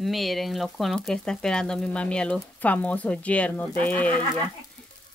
Miren lo con lo que está esperando mi mami a los famosos yernos de ella.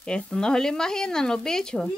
Esto no se lo imaginan los bichos.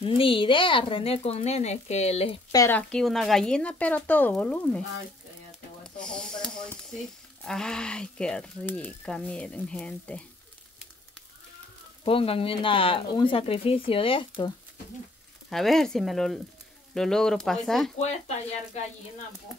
Ni idea, René con nene, que le espera aquí una gallina, pero a todo volumen. Ay, cállate, esos hombres hoy sí. Ay, qué rica, miren, gente. Pónganme una, un sacrificio de esto. A ver si me lo, lo logro Hoy pasar. cuesta hallar gallinas, vos.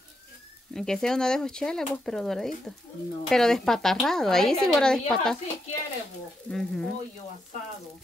Aunque sea uno de esos cheles, vos, pero doradito. No. Pero despatarrado, ahí Ay, sí fuera despatar. así quiere, vos. Pollo asado.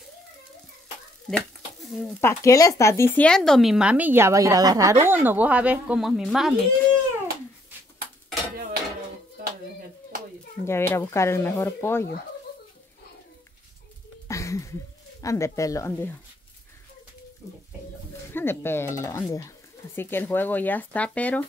¿Para qué le estás diciendo? Mi mami ya va a ir a agarrar uno. Vos a ver cómo es mi mami. Ya voy a ir a buscar el pollo. Ya va a ir a buscar el mejor pollo. Ande pelón, dijo. Ande pelón, dijo. Así que el juego ya está, pero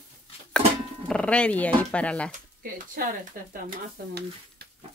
ready ahí para las... Que echar esta, esta masa, mami.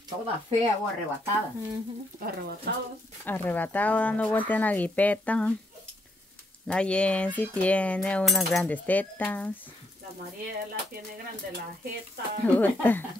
Toda fea o arrebatada. Arrebatados. Arrebatado dando vuelta en la guipeta. La Jensi tiene unas grandes tetas. La Mariela tiene grande la jeta.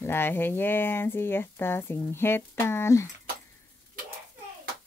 La Jensi ya está sin jeta.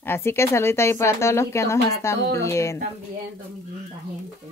Así que saludito ahí para todos los que nos están todos los que viendo. están viendo, mi linda gente.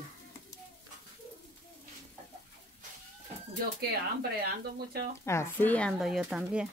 Yo qué hambre ando mucho. Así ando yo también.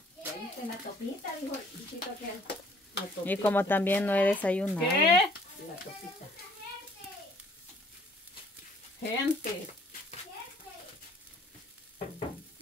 Y como también no he desayunado. ¿Qué? La topita. Gente.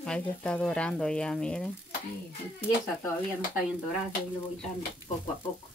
Ahí se está dorando ya, miren. Sí, empieza, todavía no está bien dorada, yo le voy dando poco a poco.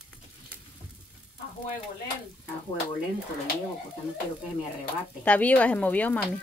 A juego lento. A juego lento lo llevo porque no quiero que se me arrebate Está viva, se movió, mami.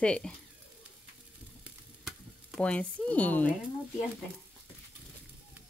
Sí. Pues sí. Los dientes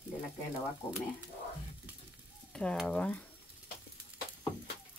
de la que lo va a comer. Cava.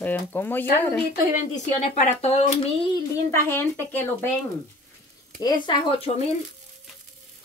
Oigan, ¿cómo llora? Saluditos y bendiciones para todos mi linda gente que lo ven. Esas ocho mil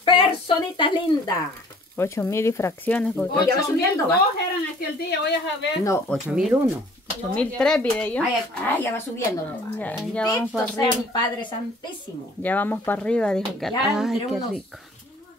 personitas lindas. Ocho mil y fracciones. Porque Ocho mil dos eran aquel día, voy a ver. No, ocho mil uno. ocho mil tres videos. Ay, ay, ya va subiendo. ¿no? Ya, vamos para sea arriba. mi Padre Santísimo. Ya vamos para arriba, dijo que. Ya Ay, qué unos- rico.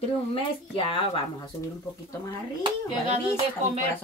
Entre un mes ya vamos a subir un poquito más arriba. Que ganas de comer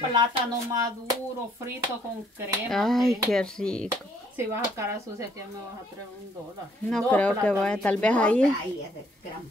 plátano maduro, frito con crema. Ay, ¿eh? qué rico. Si vas a cara sucia, me vas a traer un dólar. No Dos creo que vaya, tal vez ahí.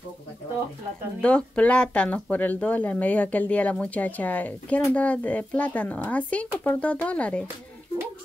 Dos plátanos. Dos plátanos por el dólar. Me dijo aquel día la muchacha, quiero un dólar de plátano. Ah, cinco por dos dólares.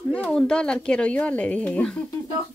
No, un dólar quiero yo, le dije yo. Dos.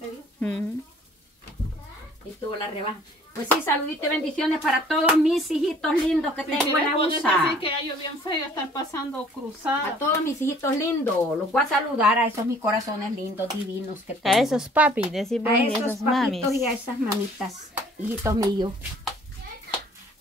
Y tuvo la rebaja. Pues sí, saluditos y bendiciones para todos mis hijitos lindos que Si tengo en quieres la ponerte USA. así que hallo bien feo, estar pasando A cruzada. todos mis hijitos lindos, los voy a saludar a esos mis corazones lindos, divinos que tengo. A esos papis, decimos, a y esos esas mamis. papitos y a esas mamitas, hijitos míos.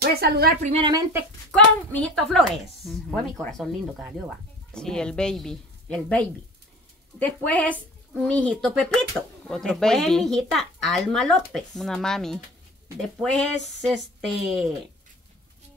Voy a saludar primeramente con mi hijito Flores. Fue mi corazón lindo que salió, va. Sí, el baby. El baby. Después mi hijito Pepito. Otro Después baby. mi hijita Alma López. Una mami. Después este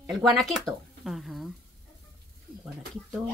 el guanaquito. Ajá. Guanaquito.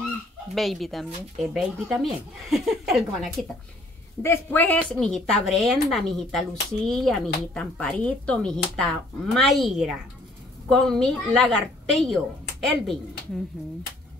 Baby también. El baby también. el guanaquito. Después mi hijita Brenda, mi hijita Lucía, mi hijita Amparito, mi hijita Mayra. Con mi lagartillo, Elvin.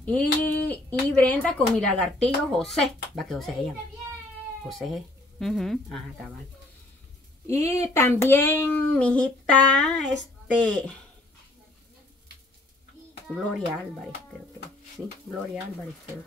Y, y Brenda con mi lagartillo José. Va que José se llama. José. Ajá, cabal. Y también mi hijita, este. Gloria Álvarez, creo que. Sí, Gloria Álvarez, creo.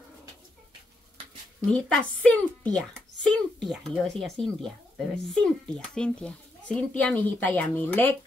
Mi hijita Cintia. Cintia. Yo decía Cintia, pero es Cintia. Cintia. Cintia, mi hijita Yamilek.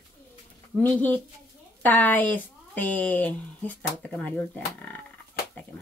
Mi hijita, este. Esta otra que. Esta que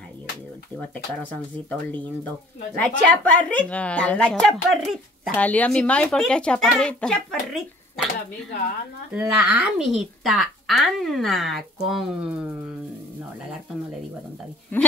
de último, este corazoncito lindo. La chaparrita, La la, chapa- chaparrita. Salió a mi mami porque es chaparrita. Chaparrita. La amiga Ana. La amiguita Ana con... No, lagarto no le digo a don David.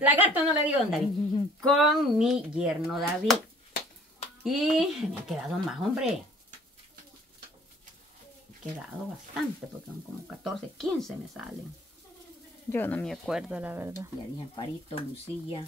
lagarto no le digo a don David. Con mi yerno David. Y me he quedado más, hombre. Me he quedado bastante, porque son como 14, 15 me salen. Yo no me acuerdo, la verdad. Ya dije Amparito, Lucía,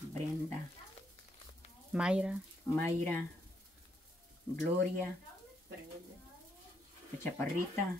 Brenda, Mayra. Mayra, Gloria, Chaparrita.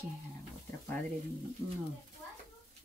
¿Quién es la otra? Padre Divino.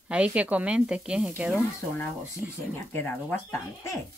Ahí que comente quién se quedó. ¿Quiénes Son las sí, se me ha quedado bastante.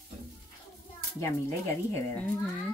Y a Mile ya dije, ¿verdad?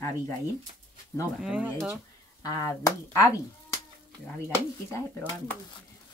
Abigail. No. Ujú. me había dicho. Abi, Abi. Abigail quizás, pero.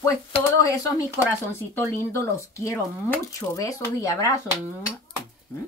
Pues todos esos mis corazoncitos lindos los quiero mucho. Besos y abrazos.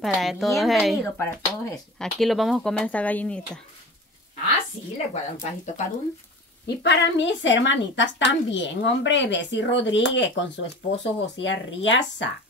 Para todos Bienvenido ellos. para todos esos. Aquí lo vamos a comer esta gallinita. Ah, sí, le voy a dar un pajito cada uno. Y para mis hermanitas también, hombre, Bessie Rodríguez con su esposo José Arriaza.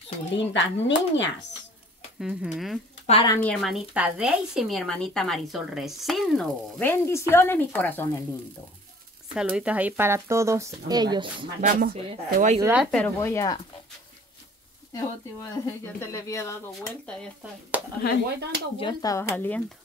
Sus lindas niñas. Para mi hermanita Daisy mi hermanita Marisol Resino. Bendiciones, mi corazón es lindo. Saluditos ahí para todos No ellos. Vamos, Sí. te voy a ayudar, pero voy a... Eso te iba a decir, ya te le había dado vuelta, ya está. Voy dando vuelta. Yo estaba saliendo.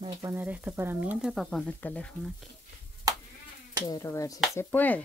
Voy a poner esto para mientras, para poner el teléfono aquí. Quiero ver si se puede.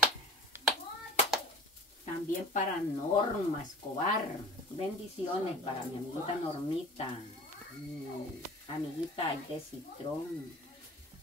También para Norma Escobar. Bendiciones para mi amiguita Normita. Mi amiguita de Citrón.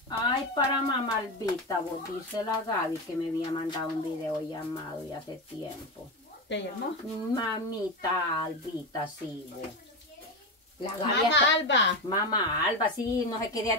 Ay, para mamá Albita, vos dice la Gaby que me había mandado un video llamado ya hace tiempo. ¿Te llamó? Mamita Albita, sí, vos. La Gaby Mamá está- Alba. Mamá Alba, sí, no se quería...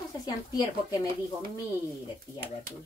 No sé si antier porque me dijo, mire, tía Bertus.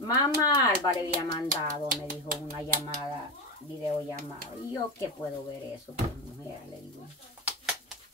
Mamá Alba le había mandado, me dijo, una llamada, videollamada. ¿Y yo qué puedo ver eso, pues, mujer? Le digo,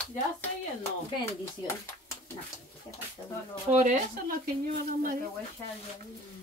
Ya llenó. bendición. No, ¿qué pasó? Por eso la que lleva la María.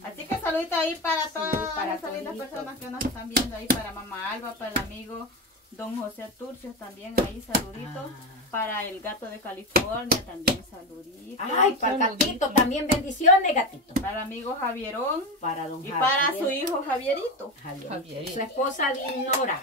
Así que saluditos ahí para todas para las lindas personas que nos están viendo ahí, para mamá Alba, para el amigo Don José Turcios también ahí, saluditos. Ah. Para el gato de California también saluditos. Ay, para el gatito también bendiciones, gatito. Para el amigo Javierón Para don y Javier. para su hijo Javierito. Javier. Javierito. Su esposa Dinora.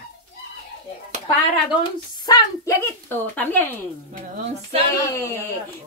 Para don Santiaguito también. Para don Sí.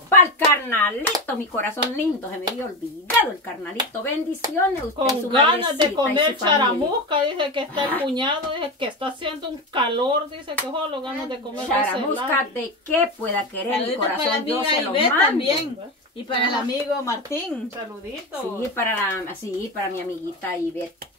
Para el carnalito, mi corazón lindo. Se me había olvidado el carnalito. Bendiciones. Usted y Con su ganas de comer charamusca, dice que está el cuñado, dice que está haciendo un calor, dice que solo ganas de comer Charamusca de qué pueda querer mi corazón. Yo se lo mando. también. Y para el amigo Martín. Saluditos. Sí, para la, sí, para mi amiguita Ivette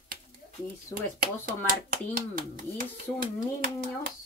y su esposo Martín y sus niños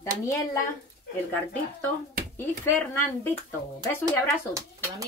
Daniela, el gardito y Fernandito. Besos y abrazos.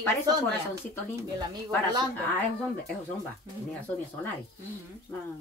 Para esos corazoncitos lindos. Y el amigo para su- Orlando. Ah, hombres, esos son, va. Mira, Sonia Solares. Ah,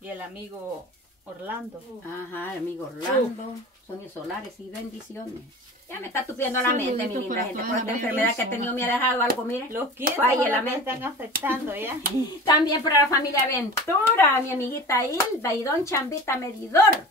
Y el amigo Orlando. Ajá, amigo Orlando, Sonia Solares y bendiciones. Ya me está tupiendo la mente, mi linda gente. Por esta enfermedad que he tenido me ha dejado algo, mire. Los 15 Falla son la los que mente. están afectando ya. También para la familia Ventura, mi amiguita Hilda y don Chambita Medidor.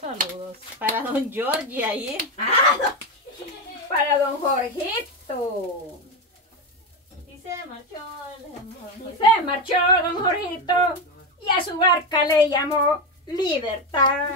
Saludos. Para don Georgie ahí. Para don Jorgito. Y se marchó el Y se marchó don Jorgito y a su barca le llamó Libertad.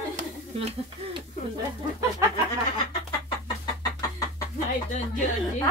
Ay, don Georgie.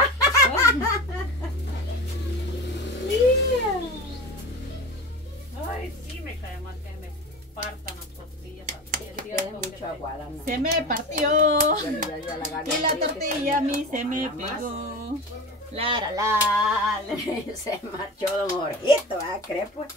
Ay, sí me cae mal que me partan las tortillas. así, es aguada, no. Se me partió. Y la tortilla a mí se me pegó. La, la, la. se marchó don Jorgito, ¿ah? ¿Crees pues?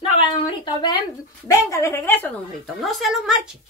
No, va, don ven, venga de regreso, don Jorgito. No se lo marche.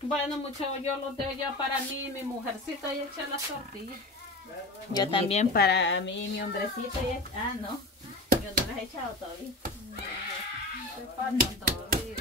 Bueno, muchachos, yo los dejo ya para mí y mi mujercita y echar las tortillas. Yo también para mí, mi hombrecito. y- Ah, no. Yo no las he echado todavía. Se faltan todavía.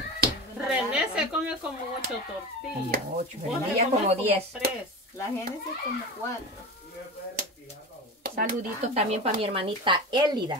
René se come como ocho tortillas. Como ocho, René como diez. Tres. La Génesis como cuatro. Saluditos también para mi hermanita Élida.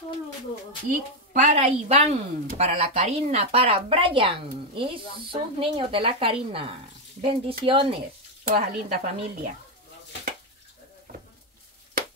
Saludos. Y para Iván, para la Karina, para Brian y sus niños de la Karina. Bendiciones, toda esa linda familia.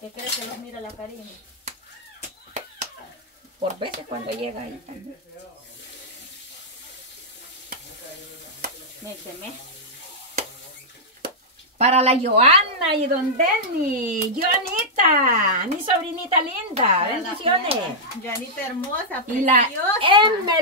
¿Qué crees que los mira la Karina? Por veces cuando llega ahí también. Me quemé. Para la Joana y don Denny, Mi sobrinita linda, bendiciones. Janita hermosa, Y la preciosa.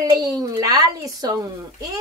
Emeline, la Allison y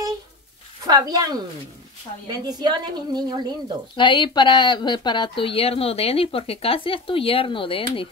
Fabián. Fabián. Bendiciones, mis niños lindos. Ahí para, para tu yerno Denis, porque casi es tu yerno Denis.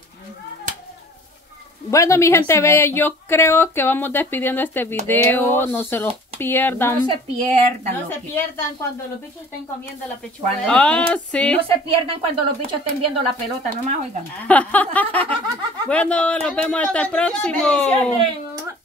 Bueno, mi gente bella, yo creo que vamos despidiendo este video. No se los No pierdan. se pierdan. No los se que- pierdan cuando los bichos estén comiendo la pechuga. Cuando- Ah, sí. No se pierdan cuando los bichos estén viendo la pelota, nomás oigan. Bueno, nos vemos hasta el próximo. Bendiciones.